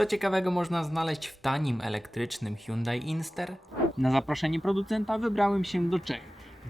Co ciekawego można znaleźć w tanim elektrycznym Hyundai Inster? Na zaproszenie producenta wybrałem się do Czech,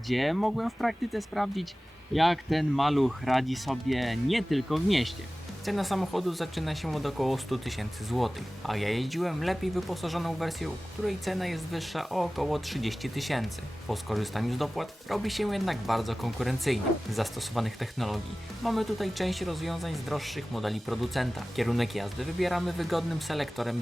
gdzie mogłem w praktyce sprawdzić, jak ten maluch radzi sobie nie tylko w mieście. Cena samochodu zaczyna się od około 100 tysięcy złotych, a ja jeździłem lepiej wyposażoną wersją, której cena jest wyższa o około 30 tysięcy. Po skorzystaniu z dopłat robi się jednak bardzo konkurencyjnie. Z zastosowanych technologii mamy tutaj część rozwiązań z droższych modeli producenta. Kierunek jazdy wybieramy wygodnym selektorem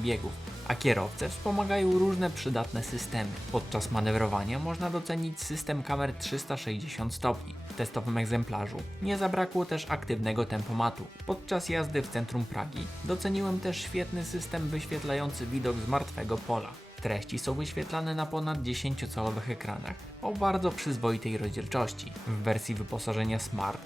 biegów, a kierowcę wspomagają różne przydatne systemy. Podczas manewrowania można docenić system kamer 360 stopni. W testowym egzemplarzu nie zabrakło też aktywnego tempomatu. Podczas jazdy w centrum Pragi doceniłem też świetny system wyświetlający widok z martwego pola. Treści są wyświetlane na ponad 10-calowych ekranach o bardzo przyzwoitej rozdzielczości. W wersji wyposażenia Smart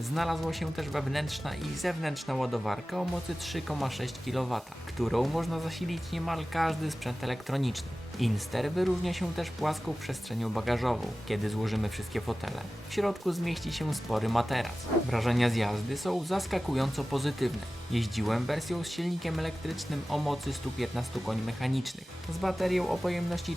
znalazła się też wewnętrzna i zewnętrzna ładowarka o mocy 3,6 kW, którą można zasilić niemal każdy sprzęt elektroniczny. Inster wyróżnia się też płaską przestrzenią bagażową, kiedy złożymy wszystkie fotele. W środku zmieści się spory materac. Wrażenia z jazdy są zaskakująco pozytywne. Jeździłem wersją z silnikiem elektrycznym o mocy 115 koni mechanicznych, z baterią o pojemności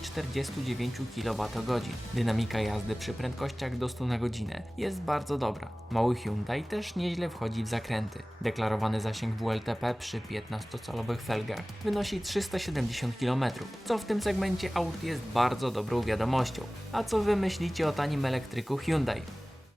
49 kWh. Dynamika jazdy przy prędkościach do 100 na godzinę jest bardzo dobra. Mały Hyundai też nieźle wchodzi w zakręty. Deklarowany zasięg WLTP przy 15-calowych felgach wynosi 370 km, co w tym segmencie aut jest bardzo dobrą wiadomością. A co wy myślicie o tanim elektryku Hyundai?